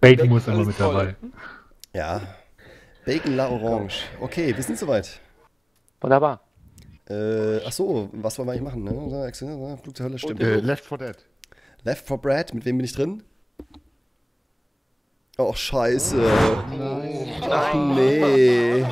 Bacon muss immer mit dabei. Ja. Bacon La Orange. Okay, wir sind soweit. Wunderbar. Äh, ach so, was wollen wir eigentlich machen? Ne? Flug zur Hölle, stimmt. Äh, Left 4 Dead. Left for Brad, mit wem bin ich drin? Oh, scheiße. Ach nee.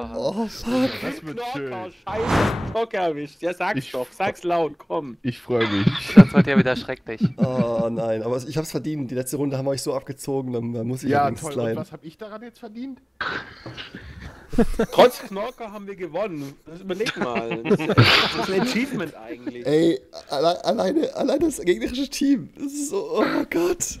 Oh, fuck. Das wird schön. Scheiße, Schock erwischt. Ja, sag's Ich- doch. Sag's laut, komm. Ich freue mich. Das wird ja wieder schrecklich. Oh nein, aber ich hab's verdient. Die letzte Runde haben wir euch so abgezogen, dann, muss ich Ja, allerdings toll. Und was habe ich daran jetzt verdient? Trotz Knorker haben wir gewonnen. Das überleg mal. Das ist, das ist ein Achievement eigentlich. Ey, alle, alleine, alleine das gegnerische Team. Das ist so, oh Gott.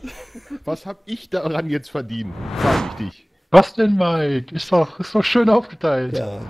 Was habe ich daran jetzt verdient? Frag ich dich. Was denn, Mike? Ist doch, ist doch schön aufgeteilt. Ja,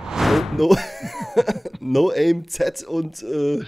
no, no, no aim, Z und, äh,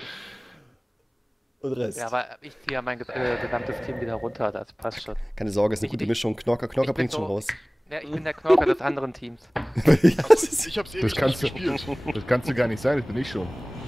und Rest. Ja, aber ich ziehe ja mein äh, gesamtes Team wieder runter, das passt schon. Keine Sorge, ist eine gute Ich- Mischung. Knorker, Knorker ich bringt schon so- raus. Ja, ich bin der Knorker des anderen Teams. das ist- Ich hab's eh Das nicht kannst, du, gespielt. das kannst du gar nicht sein, das bin ich schon.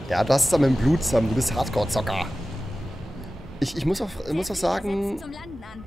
ja, du hast es aber mit dem Blut zusammen. Du bist Hardcore-Zocker. Ich, ich muss auch, ich muss auch sagen,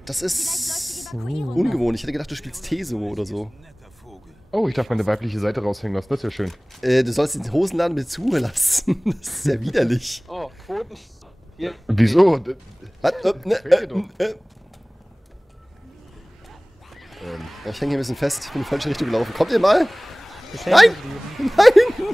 das ist ungewohnt. Ich hätte gedacht, du spielst Teso oder so. Oh, ich darf meine weibliche Seite raushängen lassen, das ist ja schön. Äh, du sollst den Hosenladen mit zulassen. Das ist ja widerlich. Oh, Quoten. Hier. Wieso? Was? Äh, ne, äh, äh. Ja, ich hänge hier ein bisschen fest. Ich bin in die falsche Richtung gelaufen. Kommt ihr mal? Nein! Nein!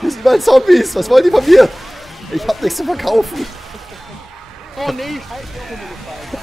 Hier sind überall Zombies. Was wollen die von mir? Ich hab nichts zu verkaufen. Oh nee,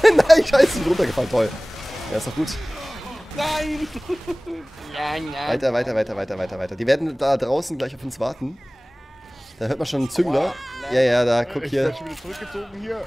scheiße. Nein, scheiße, ich bin runtergefallen. Toll. Ja, ist doch gut. Nein. ja, ja. Weiter, weiter, weiter, weiter, weiter, weiter. Die werden da draußen gleich auf uns warten. Da hört man schon einen Züngler. Ja, ja, da, guck Ich hier. werde schon wieder zurückgezogen hier.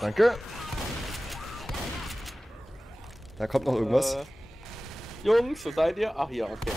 Danke. Da kommt noch irgendwas. Äh, Jungs, wo seid ihr? Ach, hier, okay.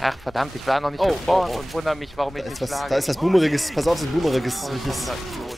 Ach verdammt, ich war noch nicht Oh, gespawnt oh, oh. und wundere mich, warum ich Da ist nicht was, schlage. da ist was Boomeriges. Pass auf, das Boomeriges. Oh.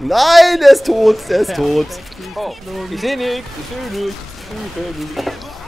Nein, der ist tot. Der ist tot. Oh, ich sehe nichts, ich sehe nichts. Ich sehe nichts.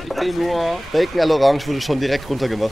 Ich sehe nur. Bacon à l'Orange wurde schon direkt runtergemacht.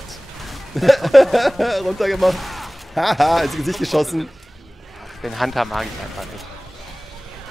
runtergemacht. Haha, ins Gesicht geschossen. Den Hunter mag ich einfach nicht.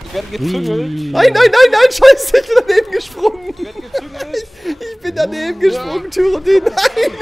Ich werde gezüngelt. Nein, nein, nein, nein, scheiße, ich bin daneben gesprungen. Ich werde gezüngelt. Ich bin daneben gesprungen, Tyrodin. Nein.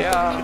Ja,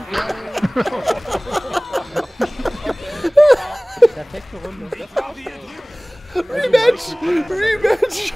Rematch, Rematch.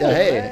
Ja, hey.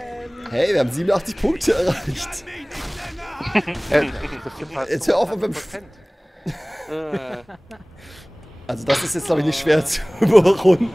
Hey, wir haben 87 Punkte erreicht. Jetzt hör auf, beim 100%. Also das ist jetzt, glaube ich, nicht schwer zu überrunden.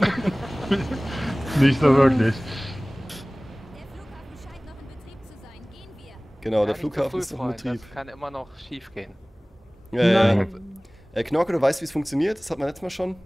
Nicht so wirklich. Der Flughafen scheint noch in Betrieb zu sein. Gehen wir. Genau, der nicht Flughafen ist noch in Betrieb. Das kann immer noch schief gehen. Ja, ja, ja. Äh, Knorke, du weißt, wie es funktioniert? Das hat man letztes Mal schon.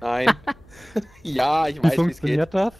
Nein. ja, ich weiß, wie es geht. funktioniert das?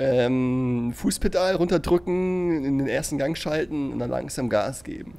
Ähm, Fußpedal runterdrücken, in den ersten Gang schalten und dann langsam Gas geben.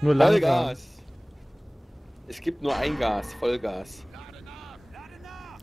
Nur langsam. Vollgas. Es gibt nur ein Gas, Vollgas.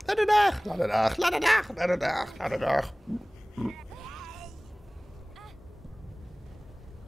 Lade nach, lade nach, lade nach, lade nach, lade nach.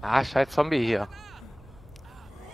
Ah, scheiß Zombie hier.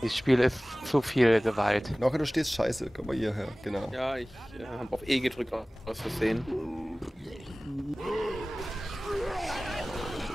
Dieses Spiel ist zu viel Gewalt. Knorke, du stehst scheiße. Komm mal hierher, genau. Ja, ich äh, habe auf E gedrückt aus Versehen.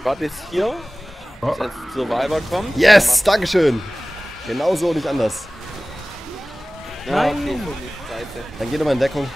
Warte jetzt hier, bis ein Survivor kommt. Yes, Dankeschön. Genau so, nicht anders. Ja, okay, so die Seite. Dann geh doch mal in Deckung.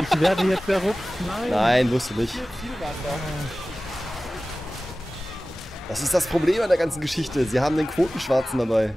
Ich werde jetzt verrückt. Nein. Nein, wirst du nicht. Das ist das Problem an der ganzen Geschichte. Sie haben den Quotenschwarzen dabei.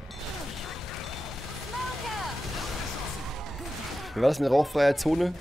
Wie war das mit rauchfreier Zone?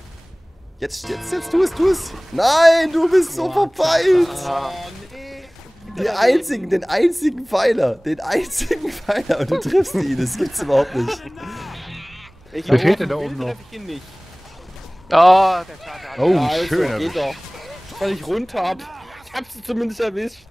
Jetzt, jetzt, jetzt, tu es, tu es. Nein, du bist so verpeilt. Die einzigen, den einzigen Pfeiler, den einzigen Pfeiler und du triffst ihn. Das gibt's überhaupt nicht. Ich auf denn da oben noch? ich ihn nicht. Oh, der Vater hat Oh, Also, schön geht erwischt. doch. Weil ich runter hab. Ich hab sie zumindest erwischt.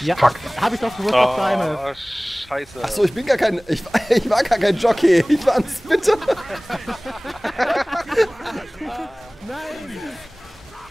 Ja, habe ich doch gewusst, was deine ist. Oh, scheiße. Achso, ich bin gar kein. Ich, war- ich war gar kein Jockey. Ich war ein Spitter.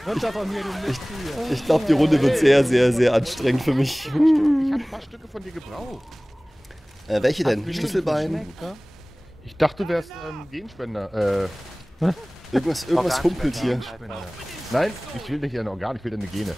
Runter von mir, du Mist. Ich glaube, die Runde wird sehr, sehr, sehr anstrengend für mich. Ich habe ein paar Stücke von dir gebraucht. Äh, welche denn? Schlüsselbein? Ich dachte, du wärst ähm, Genspender. Äh, Irgendwas, irgendwas humpelt hier. nein, ich will nicht dein Organ, ich will deine Gene.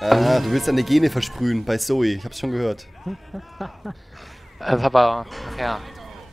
Ah, du willst deine Gene versprühen bei Zoe. Ich hab's schon gehört. Aber, ja.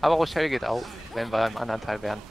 Aber Rochelle geht auch, wenn wir im anderen Teil wären.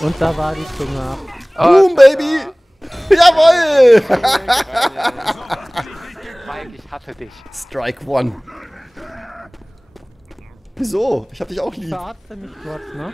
Und da war die Zunge ab. Boom, Baby! Jawoll! Mike, ich hatte dich. Strike one. Wieso? Ich hab dich auch lieb. Verarzte mich kurz, ne?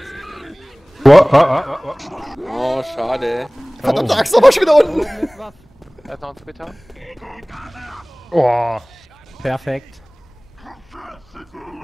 Oh, schade. Verdammte Axt, aber schon wieder unten. Da ist noch ein Splitter. Oh, Perfekt.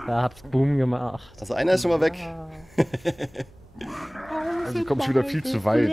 Da hat's Boom gemacht. Also einer ist schon mal weg. also kommst du wieder viel zu weit.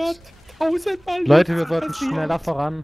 Leute, wir sollten schneller voran.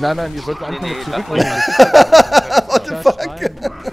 Nein, nein, ihr sollt einfach Nee, nee, zurückgehen. What the fuck?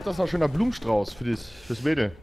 Glaube, das ist noch ein schöner Blumenstrauß für das, fürs Mädel.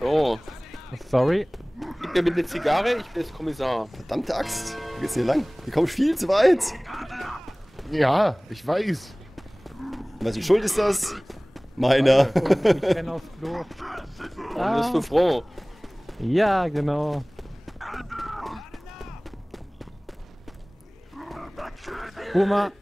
So, Sorry. gib mir mit eine Zigarre, ich bin jetzt Kommissar. Verdammte Axt. Wo geht's hier lang? Wir kommen viel zu weit. Ja, ich weiß. Wessen Schuld ist das? Meiner. Ich renn aufs Klo. Bist du froh? Ja, genau. Boomer.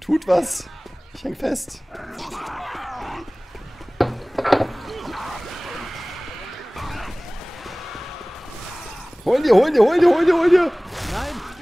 Tut was. Ich häng fest. Holen dir, holen dir, holen dir, holen dir, holen dir.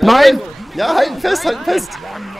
Nein! Ja, halten fest, halten fest.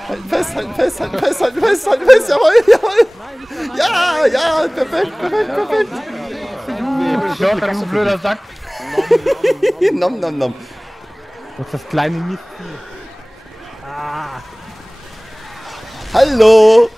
Halten fest, halten fest, halten fest, halten fest, halten fest. Jawohl, jawohl. Ja, ja, perfekt, perfekt, perfekt. Knocker, du blöder Sack. nom, nom, nom. Das ist das kleine Mistvieh. Hallo.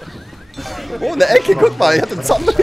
Oh, eine Ecke, guck mal, ich hatte einen Zombie.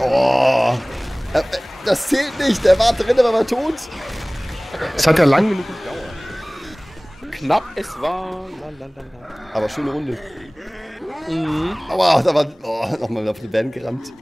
Oh. Äh, äh, Das zählt nicht, der war drin, aber war tot. Es hat ja lang genug gedauert. Knapp es war. Aber schöne Runde. Aber da war oh, nochmal auf eine Band gerannt.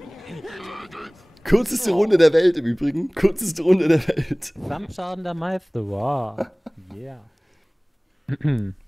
Kürzeste Runde der Welt im Übrigen. Kürzeste Runde der Welt. Samtschaden der Meister. Wow. Yeah.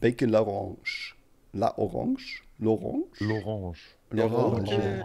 Bacon l'Orange. La Orange? L'Orange? L'Orange. L'Orange. Äh.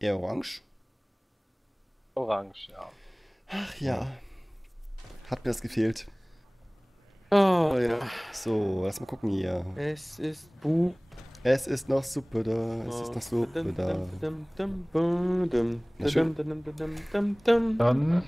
Eher Orange? Orange, ja. Ach ja. Hat mir das gefehlt. Oh ja. So, lass mal gucken hier. Es ist Bu. Es ist noch Suppe da. Es ist noch Suppe da. Dann.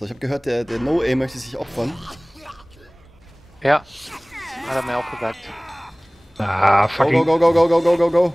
So, ich habe gehört, der, der No-A möchte sich opfern. Ja, hat er mir auch gesagt. Ah, Go, go, go, go, go, go, go, go, go.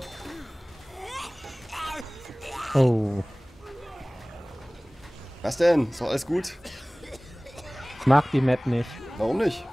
Oh. Was denn? Ist doch alles gut? Ich mag die Map nicht. Warum nicht?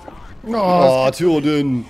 Oh, Oh, Tyrodin.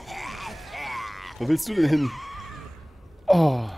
Wo willst du denn hin? oh.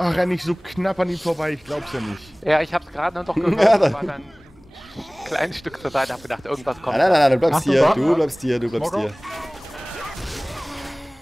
Ach, renn ich so knapp an ihm vorbei, ich glaub's ja nicht. Ja, ich hab's gerade noch gehört, Ja, dann- war dann ein kleines Stück zur Seite, hab gedacht, irgendwas kommt. Nein, nein, nein, nein, du bleibst hier. Du bleibst hier, du bleibst Moro. hier.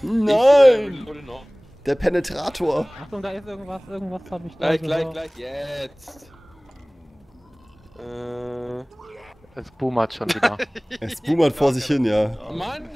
Nein! Der Penetrator. Achtung, da ist irgendwas. Irgendwas habe ich da Gleich, gleich, gleich, jetzt. Äh. Es boomert schon wieder. Es boomert vor sich hin, ja. Mann!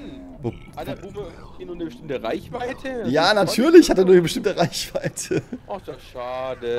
Wo- Hat der Bube hier nur eine bestimmte Reichweite? Ja, natürlich hat er nur eine bestimmte Reichweite. Ach, das ist schade.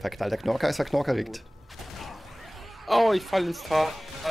Verknallter Knorker ist verknorkerigt. Oh, ich fall ins Tal.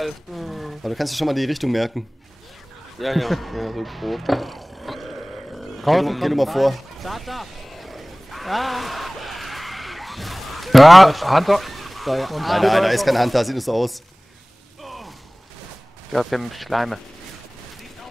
Hm. Aber du kannst dir schon mal die Richtung merken. Ja, ja, ja, so grob. Geh, Draußen du- geh du mal vor. Da, da. Ah. Ja, Hunter. So, ja. Und Nein, nein, da ist kein Hunter, sieht nur so aus. Ja, aus dem Schleime.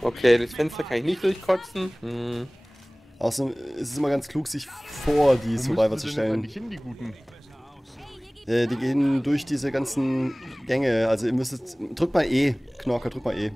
Okay, das Fenster kann ich nicht durchkotzen. Hm. Außerdem ist es immer ganz klug, sich vor die Survivor zu stellen. Nicht hin, die Guten. Äh, die gehen durch diese ganzen Gänge. Also ihr müsstet. Drück mal E, Knorker, drück mal E.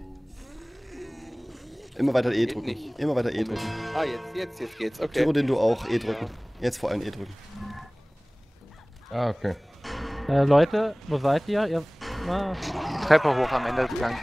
Immer weiter E Geht drücken. nicht. Immer weiter E drücken. Ah, jetzt, jetzt, jetzt geht's. Okay. Tyro, den du auch E drücken. Jetzt vor allem E drücken. Ah, okay. Äh, Leute, wo seid ihr? Ihr. Ah, Die Treppe hoch am Ende des Gangs.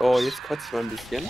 Oh, jetzt kotze ich mal ein bisschen.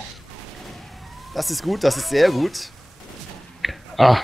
Das ist gut, das ist sehr gut. Ah,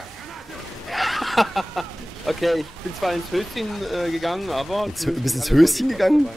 Okay, ich bin zwar ins Höschen äh, gegangen, aber... Hö- du bist ins Höschen gegangen?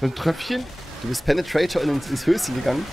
ein Tröpfchen? Du bist Penetrator ins, ins Höschen gegangen.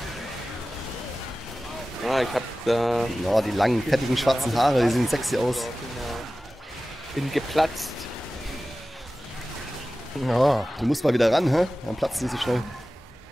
Ah, ich hab da... Oh, die langen, fettigen, schwarzen Haare, die sehen sexy aus. Bin geplatzt. Ja, Du musst mal wieder ran, hä? Dann platzt nicht so schnell.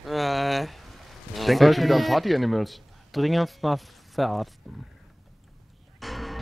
Äh, ich denke jetzt schon wieder an Party Animals. Dringendst mal verarzten.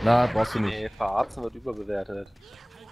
Na, brauchst du nicht. Nee, verarzen wird überbewertet.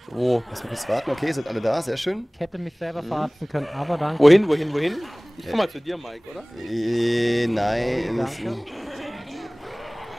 wo? Lass mal kurz warten. Okay, sind alle da, sehr schön. Ich hätte mich selber verarzten können, aber danke. Wohin, wohin, wohin? Ich komm mal zu dir, Mike, oder? Äh, nein. das-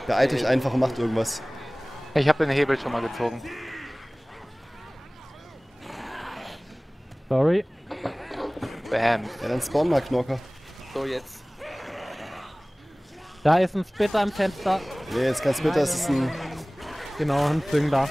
Beeilt euch einfach und macht irgendwas. Ich habe den Hebel schon mal gezogen. Sorry. Bam. Ja, dann spawn mal Knorker. So, jetzt. Da ist ein Splitter im Fenster. Nee, jetzt ganz bitter, es ist ein... Genau, ein Züngler.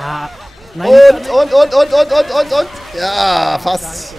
Ah. Nein, Und, und, und, und, und, und, und, und. Ja, fast.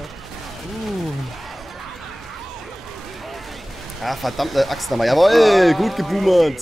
Ah, verdammte Axt nochmal. Jawohl, gut geboomert.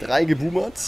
Drei geboomert.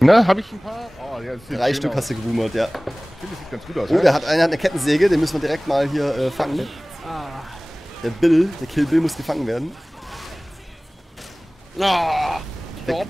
Na, hab ich ein paar? Oh, ja, das sieht Drei Stück aus. hast du geboomert, ja. Ich finde, das sieht ganz gut aus. Oh, ja? der hat, einer hat eine Kettensäge, den müssen wir direkt mal hier äh, fangen. Der Bill, der Kill Bill muss gefangen werden. Ah, Weg,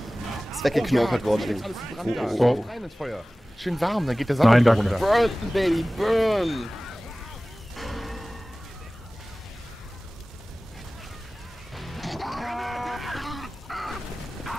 ist weggeknorkelt oh, ja, worden. da. Oh, oh, Rein ins Feuer. Schön warm, dann geht der Nein, danke. runter. burn, baby, burn!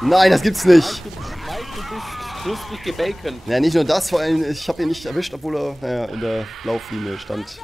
Nein, das gibt's nicht. Mike, du bist lustig gebacon. Ja, nicht nur das, vor allem, ich habe ihn nicht erwischt, obwohl er, naja, in der Lauflinie stand.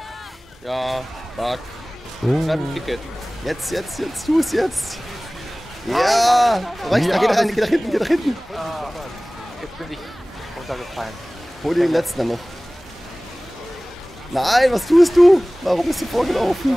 Ja. Schreib ein Ticket. Jetzt, jetzt, jetzt, tu es jetzt. Ja, reicht, Ja, geh, nach, das geh nach hinten, geh nach hinten. Jetzt bin ich runtergefallen. Hol dir den letzten dann noch. Nein, was tust du? Warum bist du vorgelaufen?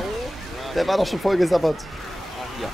Der war doch schon voll gesabbert. Ah, hier.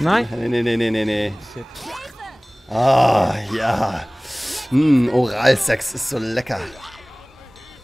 Nein. Nee, nee, nee, nee, nee, nee. Ah, ja. Hm, Oralsex ist so lecker.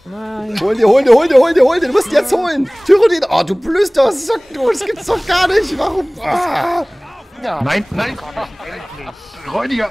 Nein. Hol dir, hol dir, hol dir, hol dir, hol dir. Du musst ihn jetzt holen. Tyrodin. Oh, du blühst doch. Sock, du. Das gibt's doch gar nicht. Warum? Ah, Nein, nein! Räudiger!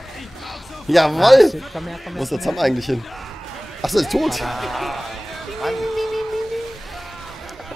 jawoll. Her. Wo ist der Zam eigentlich hin? Achso, ist tot.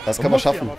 Das kann man schaffen.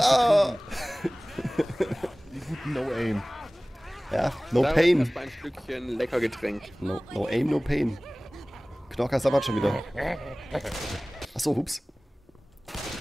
Ah. guten No-Aim. Ja, no Da pain. erstmal ein Stückchen lecker Getränk. No, no aim, no pain. Knocker sabbert schon wieder. Achso, hups.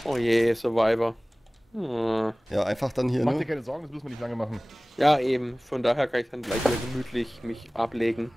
Oh je, Survivor. Hm. Ja, einfach dann hier, Mach dir ne? keine Sorgen, das müssen wir nicht lange machen. Ja, eben. Von daher kann ich dann gleich wieder gemütlich mich ablegen.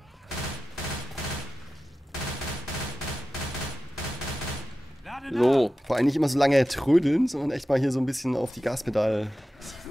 So, Vor allem nicht immer so lange trödeln, sondern echt mal hier so ein bisschen auf die Gaspedale.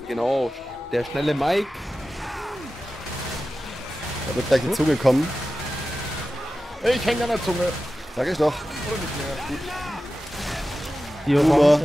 genau. Der schnelle Mike. Da wird gleich die Zunge kommen. Ich häng an der Zunge. Sag ich doch. Oder nicht mehr. Gut.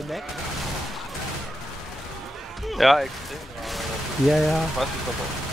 Die. Ja, extrem. Ja, ja. Was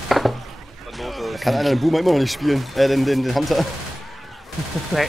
da los ist. Kann einer den Boomer immer noch nicht spielen. Äh, den, den, den Hunter. Nee,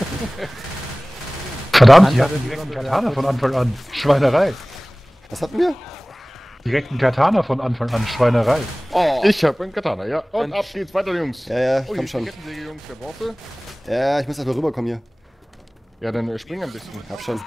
Verdammt, die hatten direkt einen Katana von Anfang an. Schweinerei. Was hatten wir? Direkt einen Katana von Anfang an. Schweinerei. Oh, Ich hab einen Katana, ja. Und ab geht's weiter, Jungs. Ja, ja, Oh, komm schon. Kettensäge, Jungs, der brauchst du? Ja, ich muss erst mal rüberkommen hier. Ja, dann äh, spring ein bisschen. Hab schon.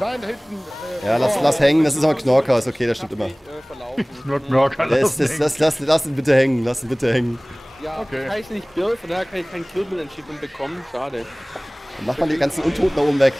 Nein, da hinten. Äh, Ja, lass, lass hängen. Das ist aber Knorker. Ist okay, das stimmt immer. äh. Nur Knorker. Das, das, das, lass, lass ihn bitte hängen. Lass ihn bitte hängen. Ja, Okay. kann ich nicht Bill, von daher kann ich kein Kirbel-Achievement bekommen. Schade. Dann mach mal die ganzen Untoten da oben weg.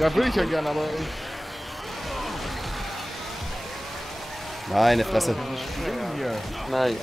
ja, will ich ja gerne, aber äh, Meine Fresse. Naja.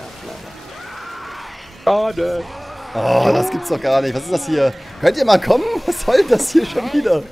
Schade. Oh, das gibt's doch gar nicht. Was ist das hier? Könnt ihr mal kommen? Was soll das hier schon wieder?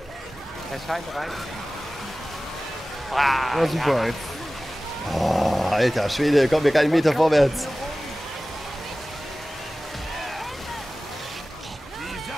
er scheint rein. Ja, super. Jetzt. Oh, alter Schwede, komm wir keinen Meter vorwärts.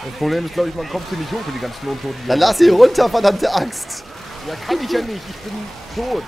Das Problem ist, glaube ich, man kommt hier nicht hoch für die ganzen Untoten. Dann lass sie runter, verdammte Axt. Ja, kann ich ja nicht. Ich bin tot.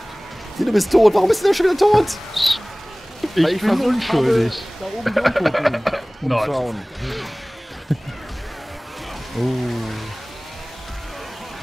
Du bist tot. Warum bist du denn schon wieder tot? Weil Ich bin unschuldig. Da oben Nein. umzuhauen.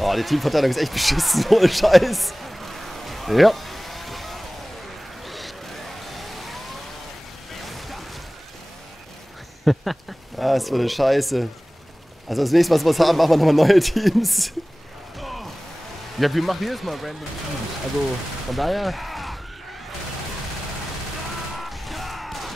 Oh, die Teamverteilung ist echt beschissen, ohne Scheiß. Ja. Ah, ist so eine Scheiße. Also das nächste Mal, was wir haben, machen wir nochmal neue Teams. Ja, wir machen jedes Mal random Teams. Also von daher,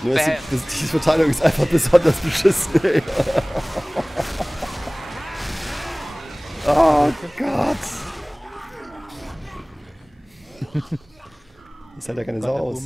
die, Bam. das, die Verteilung ist einfach besonders beschissen, ey. Oh Gott. Ist halt ja keine Sau ja aus.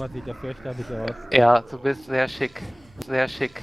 Ja, du bist sehr schick. Sehr schick.